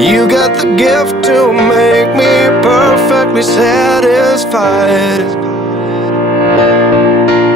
You got the gift to make me perfectly satisfied.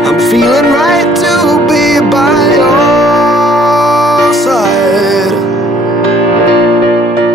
I'm feeling right to be by your side.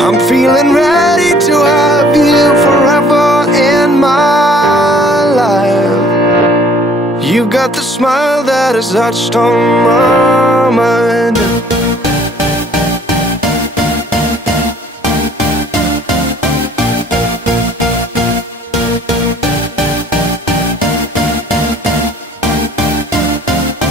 I'm feeling ready to have you forever in my life. You got the smile that has touched on my mind.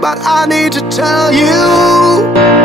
But I need to tell you.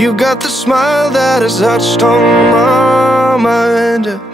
You got the smile that has touched on my mind.